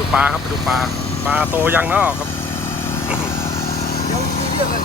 ดูปลาครับไปดูปลาปลาโตยังเนาะครับเดี๋ยวมีเรียกเลย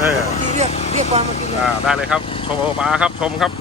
เออมีเรียกเรียกปลามากินเลยอ่าได้เลยครับ ชมปลาครับชมครับ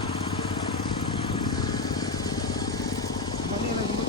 มานี่เลยคุณ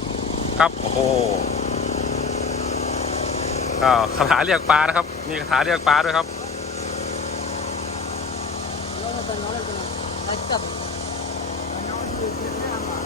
ครับโอ้โหอ้าวคาถาเรียกปลานะครับ มีคาถาเรียกปลาด้วยครับแล้วก็เป็นน้องอะไรกันนะใส่จับน้องที่เรียกหน้ามา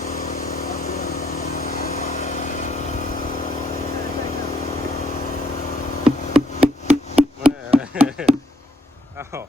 อ้าว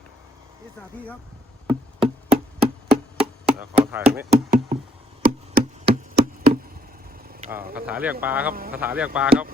ที่สาธิตครับเดี๋ยวขอถ่ายตรงนี้อ้าวคาถาเรียกปลาครับคาถาเรียกปลาครับ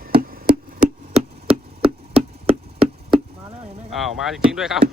มาแล้วเห็นไหมครับอ้าวมาจริงๆด้วยครับ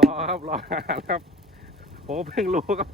รอครับรออาหารครับผมเพิ่งรู้ครับ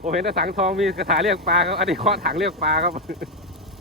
ผมเห็นแต่สังทองมีคาถาเรียกปลาครับอันนี้เคาะถังเรียกปลาครับ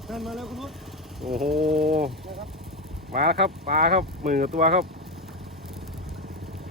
นั่นมาแล้วคุณนุช โอ้โหนะครับมาแล้วครับปลาครับหมื่นกว่าตัวครับ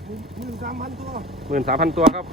หนึ่งหนึ่งสามพันตัวหมื่นสามพันตัวครับ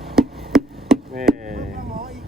นี่เพิ่มปลาหมออีก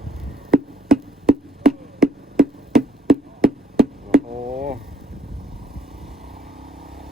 โอ้โห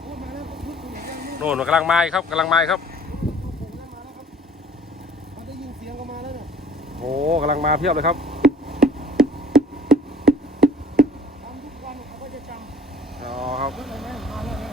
พูดมาแล้วพูดถึงยังไม่โน่นกำลังมาอีกครับกำลังมาอีกครับผมนั่นมาแล้วครับเขาได้ยินเสียงก็มาแล้วเนี่ยโอ้โหกำลังมาเพียบเลยครับ ทำทุกวันเขาก็จะจำ อ๋อครับ เห็นไหมมาแล้วนะ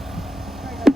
ใกล้กัน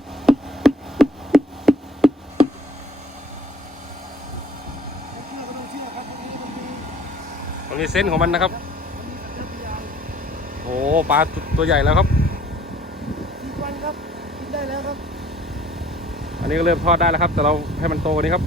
ไม่เชื่อก็ต้องเชื่อครับตรงนี้มันมี มันมีเซนส์ของมันนะครับมันมีสัญชาตญาณโอ้โหปลาตัวใหญ่แล้วครับอีกวันครับกินได้แล้วครับ อันนี้ก็เริ่มทอดได้แล้วครับ แต่เราให้มันโตกว่านี้ครับ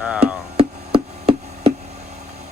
อ้าว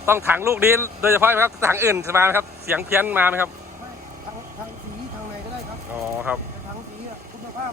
ต้องถังลูกนี้โดยเฉพาะไหมครับถังอื่นจะมาไหมครับ เสียงเพี้ยนมาไหมครับไม่ทางทางสีทางไหนก็ได้ครับ อ๋อครับ แต่ทางสีอะคุณภาพ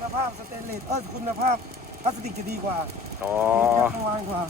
คุณภาพสเตนเลสเออคุณภาพพลาสติกจะดีกว่าอ๋อจะสว่างกว่า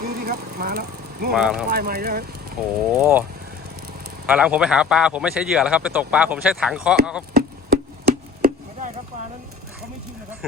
ดูดิครับมาแล้วนู่นมาแล้วครับ ปลายใหม่แล้วครับโอ้โหพอหลังผมไปหาปลาผมไม่ใช้เหยื่อแล้วครับ ไปตกปลาผมใช้ถังเคาะเอาครับ ไม่ได้ครับปลานั้นเขาไม่ชินนะครับ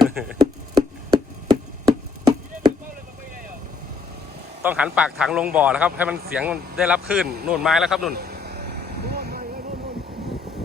ต้องหันปากถังลงบ่อนะครับ ให้มันเสียงมันได้รับคลื่นนู่นไม้แล้วครับนู่นนู่นมาแล้วนู่นนู่น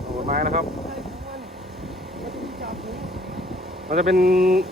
นู่นไม้แล้วครับ อะไรของมันมันจะมีจ่าฝูง มันจะเป็น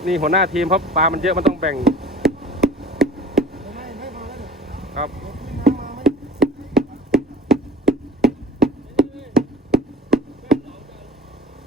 นี่หัวหน้าทีมเพราะปลามันเยอะมันต้องแบ่งเห็นไหมเห็นไหมมาแล้วเนี่ยครับเดี๋ยวขึ้นน้ำมาไหม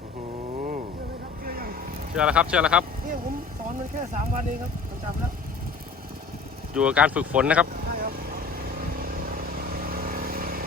อื้อหือเชื่อไหมครับเชื่อยังเชื่อแล้วครับเชื่อแล้วครับเนี่ยผมสอนมันแค่สามวันเองครับมันจำแล้วอยู่กับการฝึกฝนนะครับใช่ครับ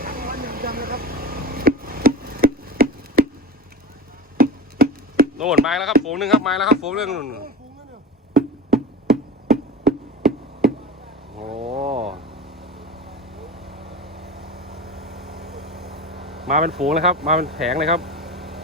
ทั้งวันยังจำเลยครับ โน่นไม้แล้วครับฝูงหนึงครับไม้แล้วครับฝูงหนึงนู่นโอ้ยฝูงนั่นเนี่ยโอ้มาเป็นฝูงเลยครับ มาเป็นแผงเลยครับ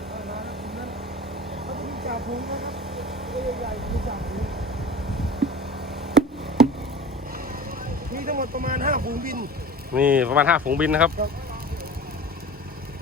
เอามาแล้วฝูงนั้นเขาจะมีจ่าฝูงนะครับตัวใหญ่ๆมีจ่าฝูงมีทั้งหมดประมาณห้าฝูงบิน นี่ประมาณห้าฝูงบินนะครับครับ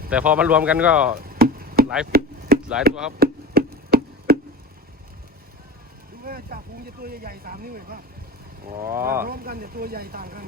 แต่พอมารวมกันก็หลายหลายตัวครับ ดูว่าจ่าฝูงจะตัวใหญ่ๆสามนิ้วเห็นป่ะอ๋อรวมกันจะตัวใหญ่ต่างกัน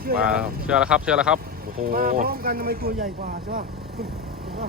เชื่อมายังเชื่อแล้วครับเชื่อแล้วครับโอ้โหมาพร้อมกันทำไมตัวใหญ่กว่าใช่ป่ะเห็นป่ะ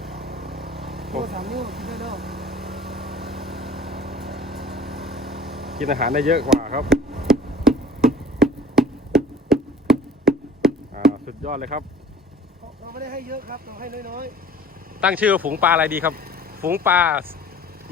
ตัวสามนิ้วกินได้แล้วกินอาหารได้เยอะกว่าครับอ่าสุดยอดเลยครับ เราไม่ได้ให้เยอะครับเราให้น้อยตั้งชื่อว่าฝูงปลาอะไรดีครับ ฝูงปลา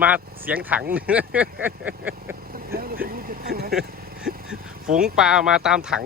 มาเสียงถังๆแล้วเดี๋ยวผมจะตั้งฝูงปลามาตามถัง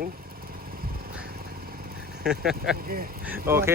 โอเค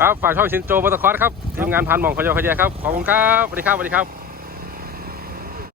ครับฝากช่องชินโจมอเตอร์คอร์สครับ ทีมงานพันหมองขยอขยะครับ ขอบคุณครับ สวัสดีครับ สวัสดีครับ